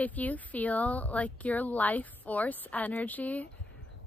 if you feel like your life force energy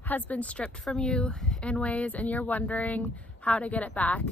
has been stripped from you in ways and you're wondering how to get it back,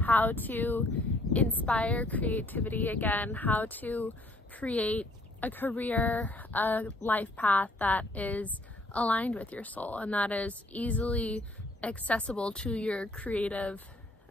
how to inspire creativity again, how to create a career, a life path that is aligned with your soul and that is easily accessible to your creative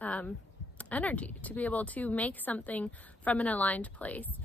um, energy to be able to make something from an aligned place.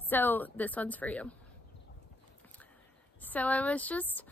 So this one's for you. So I was just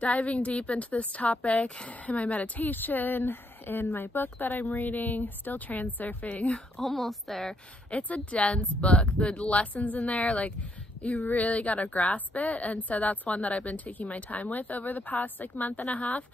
diving deep into this topic in my meditation, in my book that I'm reading, still transurfing, almost there. It's a dense book. The lessons in there, like you really got to grasp it. And so that's one that I've been taking my time with over the past like month and a half.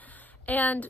And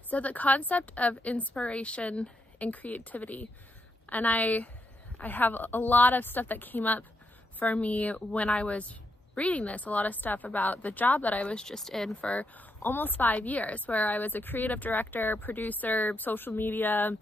so the concept of inspiration and creativity, and I, I have a lot of stuff that came up for me when I was reading this, a lot of stuff about the job that I was just in for almost five years, where I was a creative director, producer, social media,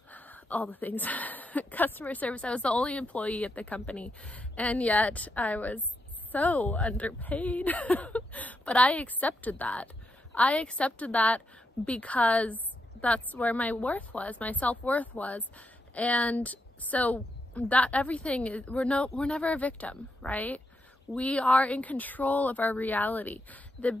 all the things, customer service. I was the only employee at the company and yet I was so underpaid. but I accepted that. I accepted that because that's where my worth was, my self-worth was. And so that everything is, we're no we're never a victim, right? We are in control of our reality. The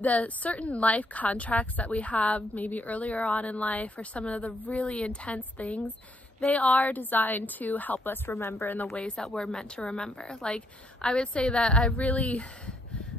the certain life contracts that we have maybe earlier on in life or some of the really intense things they are designed to help us remember in the ways that we're meant to remember. Like I would say that I really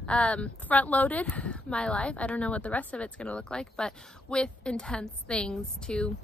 um, front loaded my life. I don't know what the rest of it's going to look like, but with intense things to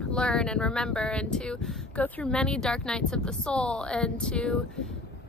learn and remember and to go through many dark nights of the soul and to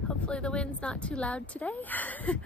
hopefully the wind's not too loud today.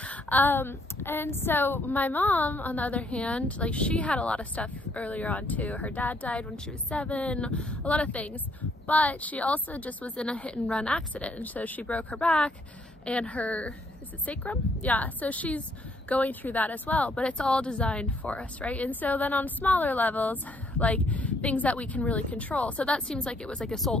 Um, and so my mom on the other hand like she had a lot of stuff earlier on too. Her dad died when she was seven a lot of things. But she also just was in a hit and run accident and so she broke her back and her is it sacrum? Yeah so she's going through that as well. But it's all designed for us right? And so then on smaller levels like things that we can really control. So that seems like it was like a soul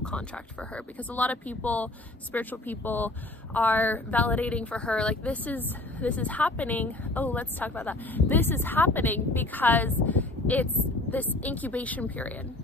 contract for her because a lot of people, spiritual people are validating for her like this is this is happening. Oh, let's talk about that. This is happening because it's this incubation period.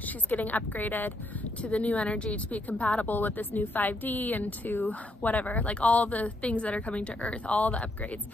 She's getting upgraded to the new energy to be compatible with this new 5D and to whatever, like all the things that are coming to earth, all the upgrades.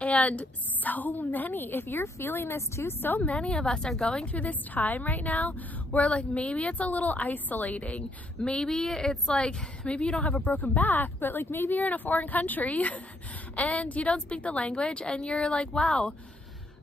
And so many, if you're feeling this too, so many of us are going through this time right now where like maybe it's a little isolating. Maybe it's like, maybe you don't have a broken back, but like maybe you're in a foreign country and you don't speak the language and you're like, wow,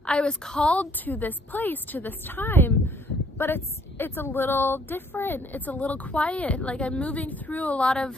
I was called to this place, to this time, but it's, it's a little different. It's a little quiet. Like I'm moving through a lot of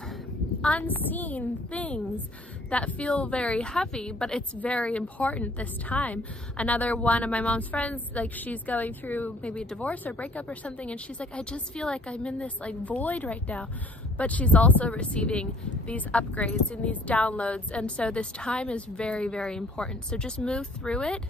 unseen things that feel very heavy, but it's very important this time. Another one of my mom's friends, like she's going through maybe a divorce or breakup or something, and she's like, I just feel like I'm in this like void right now. But she's also receiving these upgrades and these downloads. And so this time is very, very important. So just move through it.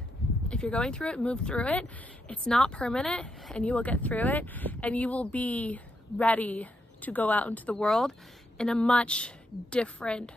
If you're going through it, move through it. It's not permanent and you will get through it and you will be ready to go out into the world in a much different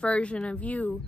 version of you,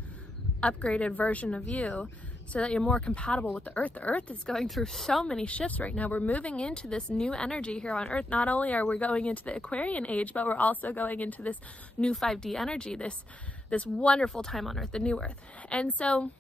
upgraded version of you, so that you're more compatible with the earth. The earth is going through so many shifts right now. We're moving into this new energy here on earth. Not only are we going into the Aquarian age, but we're also going into this new 5D energy, this, this wonderful time on earth, the new earth. And so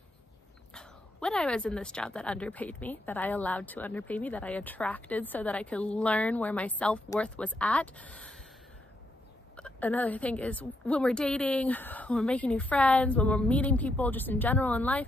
when I was in this job that underpaid me, that I allowed to underpay me, that I attracted so that I could learn where my self-worth was at, another thing is when we're dating, when we're making new friends, when we're meeting people just in general in life,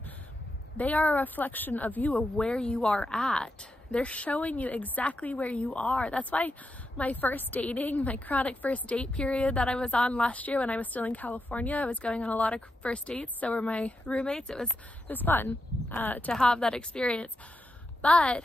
they are a reflection of you, of where you are at. They're showing you exactly where you are. That's why my first dating, my chronic first date period that I was on last year when I was still in California, I was going on a lot of first dates. So were my roommates. It was, it was fun uh, to have that experience. But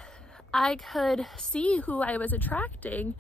I could see who I was attracting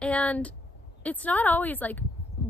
and it's not always like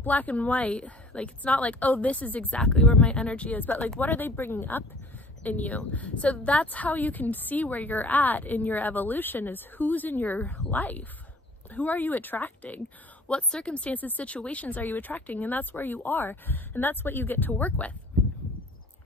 black and white. Like it's not like, oh, this is exactly where my energy is, but like what are they bringing up in you? So that's how you can see where you're at in your evolution is who's in your life. Who are you attracting? What circumstances, situations are you attracting? And that's where you are. And that's what you get to work with.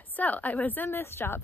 So I was in this job.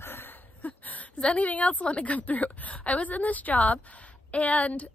Does anything else want to come through? I was in this job and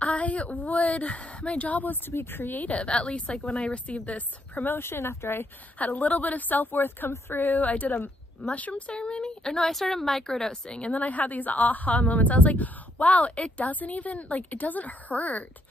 I would, my job was to be creative, at least like when I received this promotion after I had a little bit of self-worth come through. I did a mushroom ceremony or no, I started microdosing and then I had these aha moments. I was like, wow, it doesn't even like, it doesn't hurt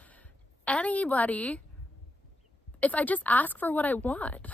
anybody if I just ask for what I want.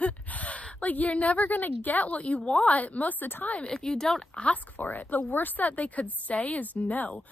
like you're never gonna get what you want most of the time if you don't ask for it. The worst that they could say is no.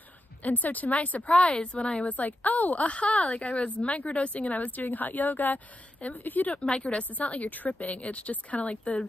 And so to my surprise, when I was like, oh, aha, like I was microdosing and I was doing hot yoga. And if you don't microdose, it's not like you're tripping. It's just kind of like the,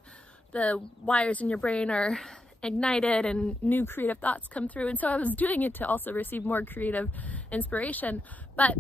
the wires in your brain are ignited and new creative thoughts come through. And so I was doing it to also receive more creative inspiration. But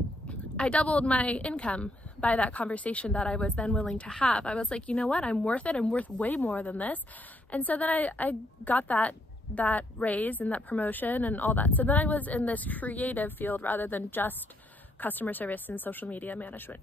I doubled my income by that conversation that I was then willing to have. I was like, you know what? I'm worth it. I'm worth way more than this. And so then I, I got that that raise and that promotion and all that. So then I was in this creative field rather than just customer service and social media management.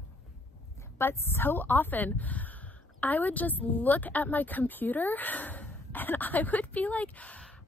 But so often I would just look at my computer and I would be like,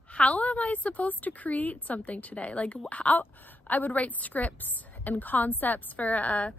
how am I supposed to create something today? Like how I would write scripts and concepts for uh,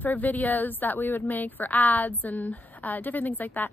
for videos that we would make for ads and uh, different things like that.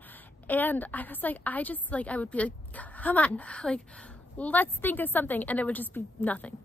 And I was like, I just like, I would be like, come on, like, let's think of something. And it would just be nothing.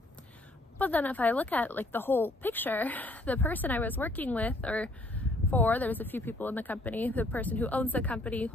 But then if I look at like the whole picture, the person I was working with or for, there was a few people in the company, the person who owns the company,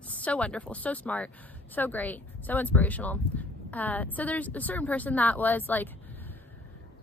so wonderful, so smart, so great, so inspirational. Uh, so there's a certain person that was like,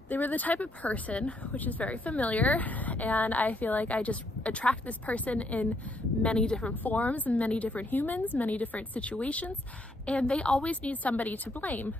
they were the type of person, which is very familiar, and I feel like I just attract this person in many different forms, and many different humans, many different situations, and they always need somebody to blame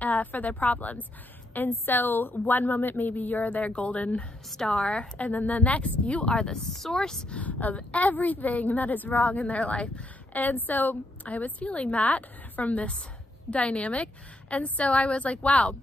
uh, for their problems. And so one moment maybe you're their golden star, and then the next you are the source of everything that is wrong in their life. And so I was feeling that from this dynamic. And so I was like, wow,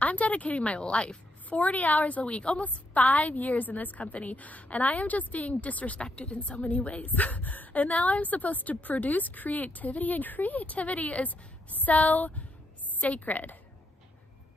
I'm dedicating my life 40 hours a week, almost five years in this company, and I am just being disrespected in so many ways. and now I'm supposed to produce creativity, and creativity is so sacred.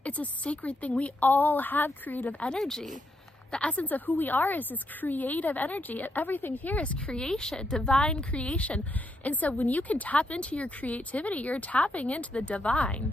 It's a sacred thing. We all have creative energy. The essence of who we are is this creative energy. Everything here is creation, divine creation. And so when you can tap into your creativity, you're tapping into the divine.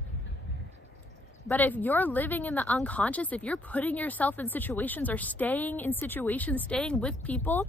But if you're living in the unconscious, if you're putting yourself in situations or staying in situations, staying with people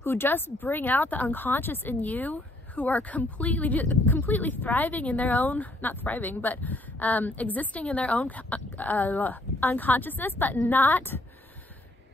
who just bring out the unconscious in you, who are completely, completely thriving in their own, not thriving, but um, existing in their own uh, unconsciousness, but not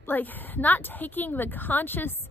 like not taking the conscious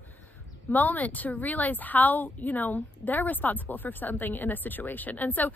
moment to realize how, you know, they're responsible for something in a situation. And so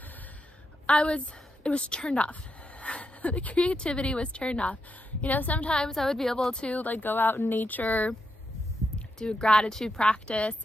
I was, it was turned off the creativity was turned off. You know, sometimes I would be able to like go out in nature, do a gratitude practice,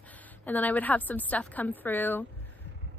and then I would have some stuff come through.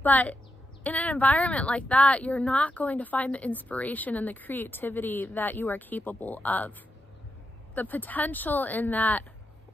But in an environment like that, you're not going to find the inspiration and the creativity that you are capable of. The potential in that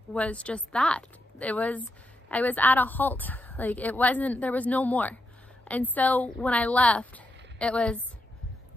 was just that. It was, I was at a halt. Like it wasn't, there was no more. And so when I left, it was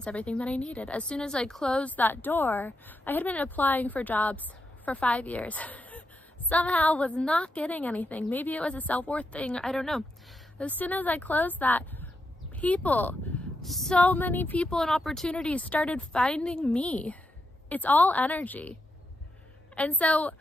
it's everything that I needed. As soon as I closed that door, I had been applying for jobs for five years. Somehow was not getting anything. Maybe it was a self-worth thing, I don't know. As soon as I closed that, people, so many people and opportunities started finding me. It's all energy. And so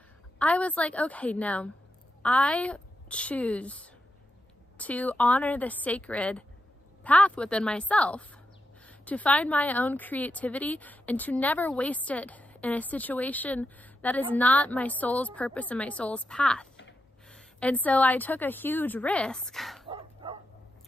I was like, okay, no, I choose to honor the sacred path within myself to find my own creativity and to never waste it in a situation that is not my soul's purpose and my soul's path. And so I took a huge risk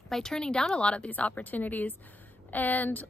by turning down a lot of these opportunities. And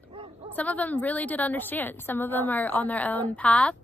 some of them really did understand. Some of them are on their own path,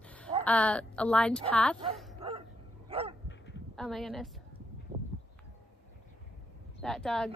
uh, aligned path. Oh my goodness. That dog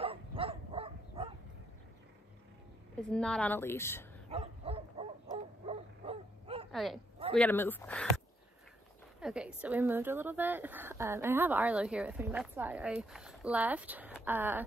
is not on a leash. Okay, we gotta move. Okay, so we moved a little bit. Um, I have Arlo here with me. That's why I left. Uh,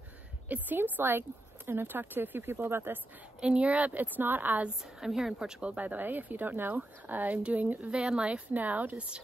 it seems like, and I've talked to a few people about this, in Europe it's not as, I'm here in Portugal by the way, if you don't know. Uh, I'm doing van life now, just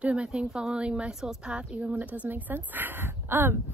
doing my thing, following my soul's path even when it doesn't make sense. um,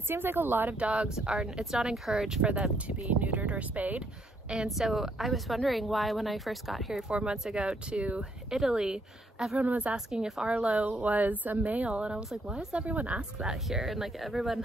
it seems like a lot of dogs are, it's not encouraged for them to be neutered or spayed. And so I was wondering why when I first got here four months ago to Italy, everyone was asking if Arlo was a male. And I was like, why does everyone ask that here? And like everyone,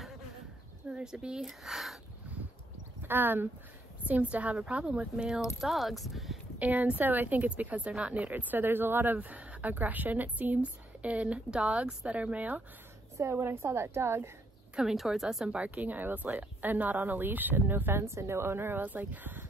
there's a bee, um, seems to have a problem with male dogs. And so I think it's because they're not neutered. So there's a lot of aggression, it seems, in dogs that are male. So when I saw that dog coming towards us and barking, I was like, and not on a leash and no fence and no owner, I was like,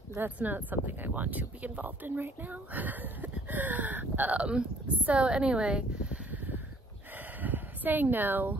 that's not something I want to be involved in right now. um, so anyway, saying no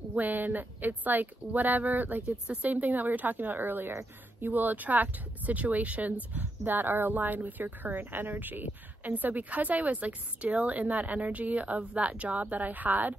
when it's like whatever, like it's the same thing that we were talking about earlier. You will attract situations that are aligned with your current energy. And so because I was like still in that energy of that job that I had,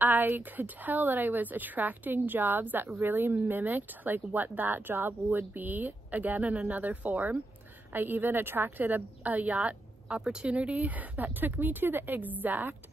I could tell that I was attracting jobs that really mimicked like what that job would be again in another form. I even attracted a, a yacht opportunity that took me to the exact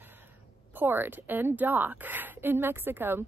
port and dock in Mexico.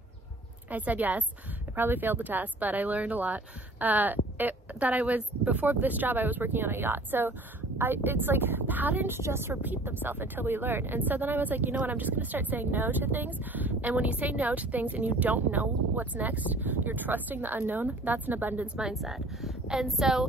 I said yes. I probably failed the test, but I learned a lot. Uh, it, that I was, before this job, I was working on a yacht. So I, it's like patterns just repeat themselves until we learn. And so then I was like, you know what, I'm just gonna start saying no to things. And when you say no to things and you don't know what's next, you're trusting the unknown, that's an abundance mindset. And so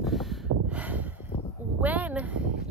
when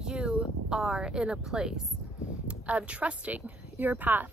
you are in a place of trusting your path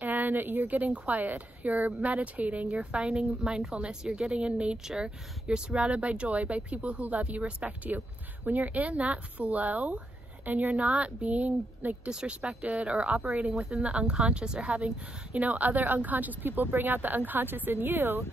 and you're getting quiet, you're meditating, you're finding mindfulness, you're getting in nature, you're surrounded by joy, by people who love you, respect you, when you're in that flow and you're not being like disrespected or operating within the unconscious or having, you know, other unconscious people bring out the unconscious in you,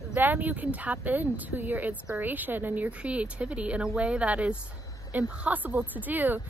then you can tap into your inspiration and your creativity in a way that is impossible to do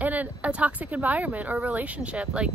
in a, a toxic environment or relationship. Like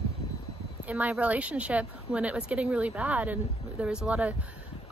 in my relationship, when it was getting really bad and there was a lot of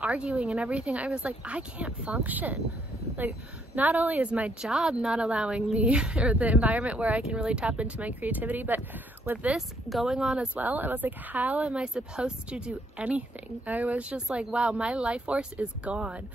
arguing and everything, I was like, I can't function. Like not only is my job not allowing me or the environment where I can really tap into my creativity, but with this going on as well, I was like, how am I supposed to do anything? I was just like, wow, my life force is gone.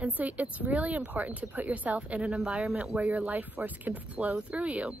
And so it's really important to put yourself in an environment where your life force can flow through you.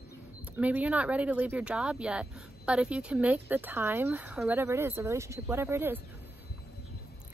Maybe you're not ready to leave your job yet, but if you can make the time or whatever it is, a relationship, whatever it is,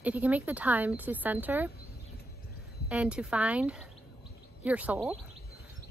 if you can make the time to center and to find your soul,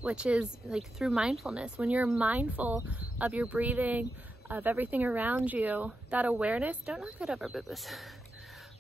which is like through mindfulness. When you're mindful of your breathing, of everything around you, that awareness, don't knock that over, boo-boos.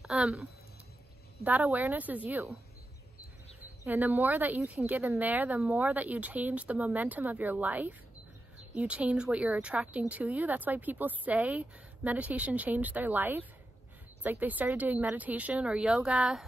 Um, that awareness is you. And the more that you can get in there, the more that you change the momentum of your life, you change what you're attracting to you. That's why people say meditation changed their life. It's like they started doing meditation or yoga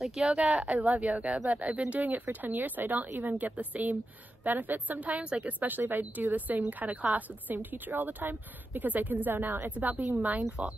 like yoga, I love yoga, but I've been doing it for 10 years, so I don't even get the same benefits sometimes, like especially if I do the same kind of class with the same teacher all the time, because I can zone out. It's about being mindful.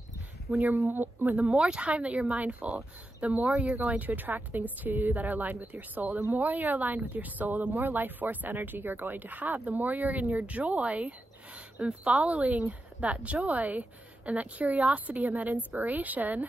When you're, when the more time that you're mindful, the more you're going to attract things to you that are aligned with your soul. The more you're aligned with your soul, the more life force energy you're going to have. The more you're in your joy and following that joy and that curiosity and that inspiration,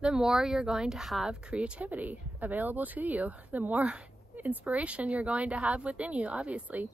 the more you're going to have creativity available to you, the more inspiration you're going to have within you, obviously.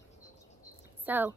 So,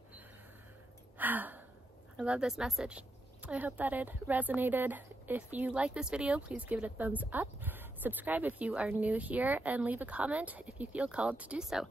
I love this message. I hope that it resonated. If you like this video, please give it a thumbs up. Subscribe if you are new here and leave a comment if you feel called to do so.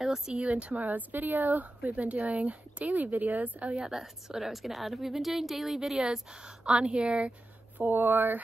I will see you in tomorrow's video. We've been doing daily videos. Oh yeah, that's what I was gonna add. We've been doing daily videos on here for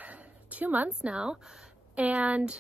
two months now. And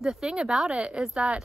the thing about it is that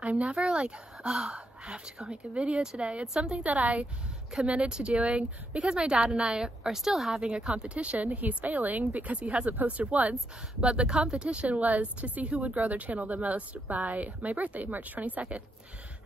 I'm never like, oh, I have to go make a video today. It's something that I committed to doing because my dad and I are still having a competition. He's failing because he hasn't posted once, but the competition was to see who would grow their channel the most by my birthday, March 22nd.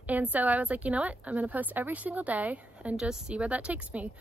And so I was like, you know what? I'm gonna post every single day and just see where that takes me.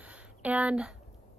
And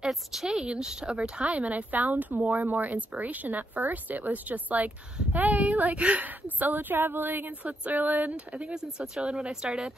it's changed over time and I found more and more inspiration. At first it was just like, hey, like solo traveling in Switzerland. I think it was in Switzerland when I started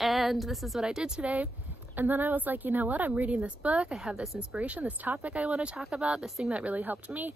and this is what I did today. And then I was like, you know what? I'm reading this book. I have this inspiration, this topic I want to talk about, this thing that really helped me.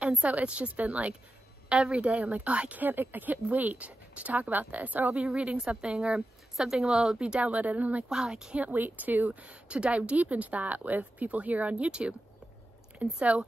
And so it's just been like every day I'm like, oh, I can't, I can't wait to talk about this. Or I'll be reading something or something will be downloaded and I'm like, wow, I can't wait to, to dive deep into that with people here on YouTube. And so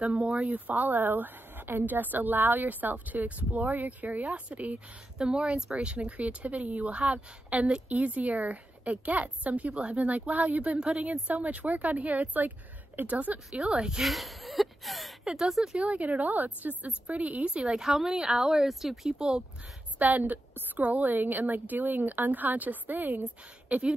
the more you follow and just allow yourself to explore your curiosity, the more inspiration and creativity you will have and the easier it gets. Some people have been like, wow, you've been putting in so much work on here. It's like, it doesn't feel like it. it doesn't feel like it at all. It's just, it's pretty easy. Like how many hours do people spend scrolling and like doing unconscious things if you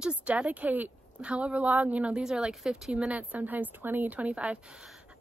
just dedicate however long, you know, these are like 15 minutes, sometimes 20, 25.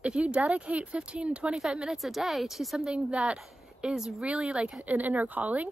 If you dedicate 15, 25 minutes a day to something that is really like an inner calling,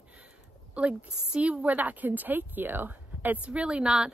like see where that can take you. It's really not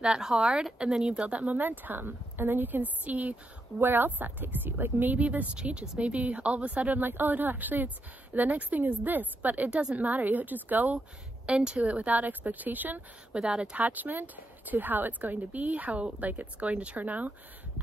that hard and then you build that momentum and then you can see where else that takes you. Like maybe this changes. Maybe all of a sudden I'm like, oh no, actually it's the next thing is this, but it doesn't matter. You just go into it without expectation, without attachment to how it's going to be, how like it's going to turn out.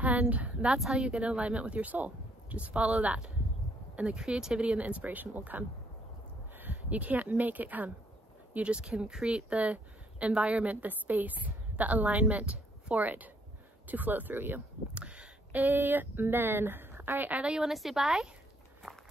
And that's how you get in alignment with your soul. Just follow that. And the creativity and the inspiration will come. You can't make it come. You just can create the environment, the space, the alignment for it to flow through you. Amen. All right, Arlo, you want to say bye?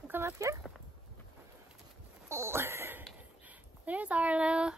come up here. Oh. There's Arlo.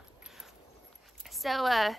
So, uh,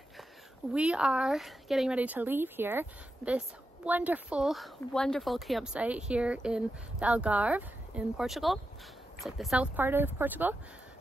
we are getting ready to leave here. This wonderful, wonderful campsite here in Algarve in Portugal. It's like the south part of Portugal.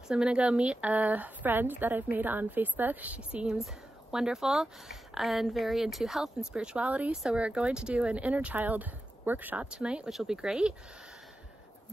So I'm gonna go meet a friend that I've made on Facebook. She seems wonderful and very into health and spirituality. So we're going to do an inner child workshop tonight, which will be great.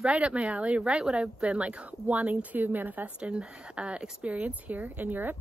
Right up my alley, right what I've been like wanting to manifest and uh, experience here in Europe.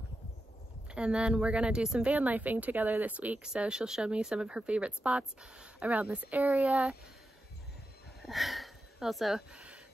And then we're gonna do some van lifing together this week. So she'll show me some of her favorite spots around this area. Also,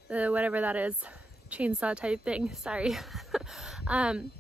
whatever that is, chainsaw type thing, sorry. um,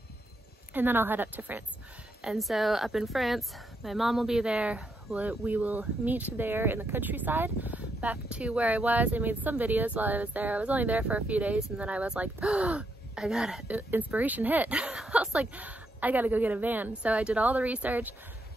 and then I'll head up to France. And so up in France, my mom will be there. We will meet there in the countryside back to where I was. I made some videos while I was there. I was only there for a few days and then I was like, oh, I got it. Inspiration hit. I was like, I gotta go get a van. So I did all the research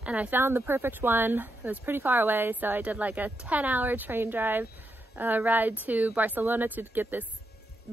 and I found the perfect one. It was pretty far away. So I did like a 10 hour train drive uh, ride to Barcelona to get this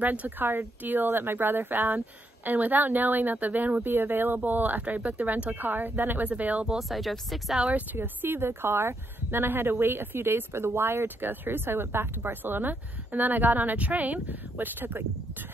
rental car deal that my brother found and without knowing that the van would be available after I booked the rental car, then it was available. So I drove six hours to go see the car. Then I had to wait a few days for the wire to go through. So I went back to Barcelona and then I got on a train, which took like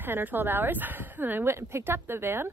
10 or 12 hours. And I went and picked up the van,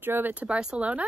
drove it to Barcelona,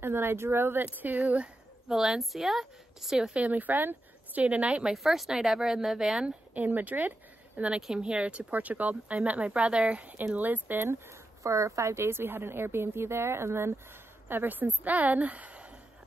and then I drove it to Valencia to stay with family friend, stayed a night, my first night ever in the van in Madrid. And then I came here to Portugal. I met my brother in Lisbon for five days. We had an Airbnb there. And then ever since then,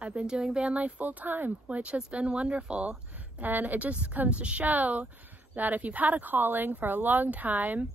I've been doing van life full time, which has been wonderful. And it just comes to show that if you've had a calling for a long time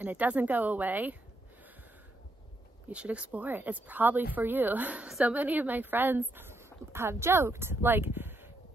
and it doesn't go away, you should explore it. It's probably for you. So many of my friends have joked, like,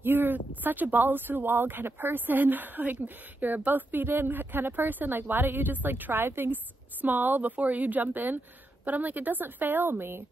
you're such a balls to the wall kind of person. like, you're a both feet in kind of person. Like, why don't you just like try things small before you jump in. But I'm like, it doesn't fail me.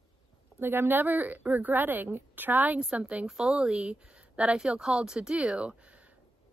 Like I'm never regretting trying something fully that I feel called to do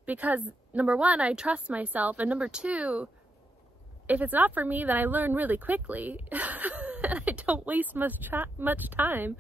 because number one, I trust myself. And number two, if it's not for me, then I learn really quickly and I don't waste much, much time.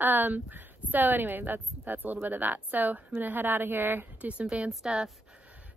Um, so anyway, that's, that's a little bit of that. So I'm to head out of here, do some van stuff,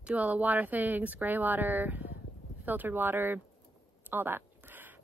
do all the water things, gray water, filtered water, all that.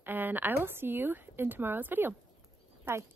And I will see you in tomorrow's video. Bye.